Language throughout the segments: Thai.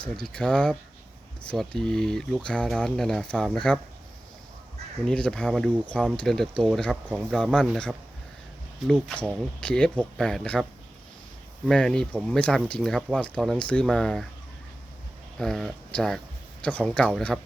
สวัสดีครับ สวัสดีลูกค้าร้านนานาฟาร์มนะครับ วันนี้เราจะพามาดูความเจริญเติบโตนะครับของบรามันนะครับ ลูกของ KF68 นะครับ แม่นี่ผมไม่ทราบจริงนะครับ ว่าตอนนั้นซื้อมาอ่อจากเจ้าของเก่านะครับ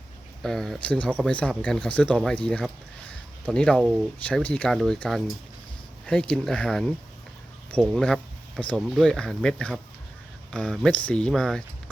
ซึ่งเขาก็ไม่ทราบเหมือนกันเขาซื้อต่อมาอีกทีนะครับ ตอนนี้เราใช้วิธีการโดยการให้กินอาหารผงนะครับ ผสมด้วยอาหารเม็ดนะครับ เม็ดสีมา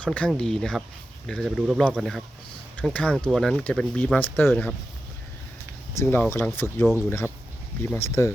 ค่อนข้างดีนะครับ เดี๋ยวเราจะไปดูรอบๆกันนะครับ ข้างๆตัวนั้นจะเป็น B Master นะครับ ซึ่งเรากำลังฝึกโยงอยู่นะครับ B Master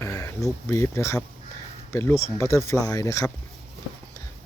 อ่าลูก Brief นะครับ เป็นลูกของ Butterfly นะครับ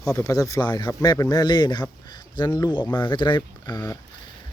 พ่อเป็น Butterfly นะครับ แม่เป็นแม่เล่นะครับ เพราะฉะนั้นลูกออกมาก็จะได้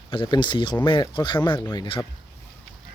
อาจจะเป็นสีของแม่ค่อนข้างมากหน่อยนะครับ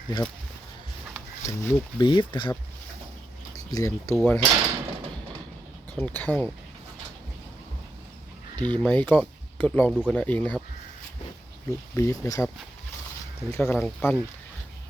นี่ครับเป็นลูก Brief นะครับเหลี่ยมตัวนะครับ ค่อนข้าง ดีไหมก็ก็ลองดูกันเองนะครับลูกบีฟนะครับตอนนี้ก็กำลังปั้น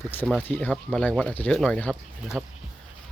ฝึกสมาธินะครับมแมลงวันอาจจะเยอะหน่อยนะครับเห็นไหมครับ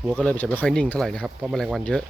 หัวก็เริ่มจะไม่ค่อยนิ่งเท่าไหร่นะครับเพราะแมลงวันเยอะ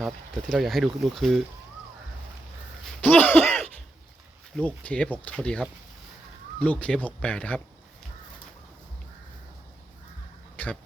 ครับแต่ที่เราอยากให้ดูดูคือ ลูกเคฟหกโทษทีครับ ลูกเคฟหกแปดนะครับ ครับ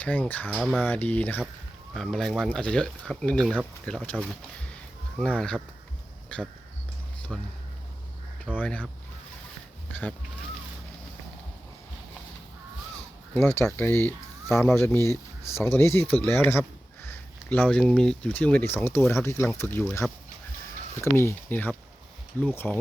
แข้งขามาดีนะครับ แมลงวันอาจจะเยอะครับนิดนึงนะครับ เดี๋ยวเราเอาจอข้างหน้านะครับครับ ส่วนจอยนะครับครับ นอกจากในฟาร์มเราจะมีสองตัวนี้ที่ฝึกแล้วนะครับ เรายังมีอยู่ที่โรงเรียนอีกสองตัวนะครับที่กำลังฝึกอยู่นะครับ แล้วก็มีนี่นะครับลูกของ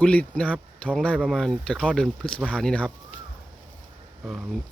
กุลิตนะครับ ท้องได้ประมาณจะคลอดเดือนพฤษภานี้นะครับ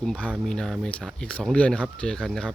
กุมภามีนาเมษาอีก 2 เดือนนะครับ เจอกันนะครับ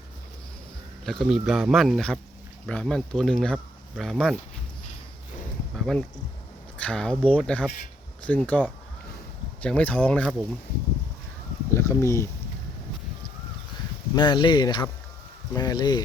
แล้วก็มีบรามันนะครับ บรามันตัวหนึ่งนะครับ บรามันบรามันขาวโบ๊ทนะครับ ซึ่งก็ยังไม่ท้องนะครับผม แล้วก็มีแม่เล่นะครับ แม่เล่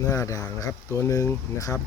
หน้าด่างนะครับ ตัวหนึ่งนะครับ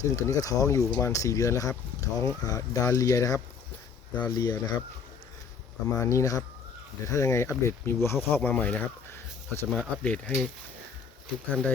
ซึ่งตัวนี้ก็ท้องอยู่ประมาณ 4 เดือนแล้วครับ ท้องอาดาเลียนะครับ ดาเลียนะครับ ประมาณนี้นะครับ เดี๋ยวถ้ายังไงอัปเดตมีวัวเข้าคอกมาใหม่นะครับ เราจะมาอัปเดตให้ทุกท่านได้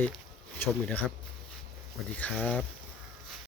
ชมอีกนะครับสวัสดีครับ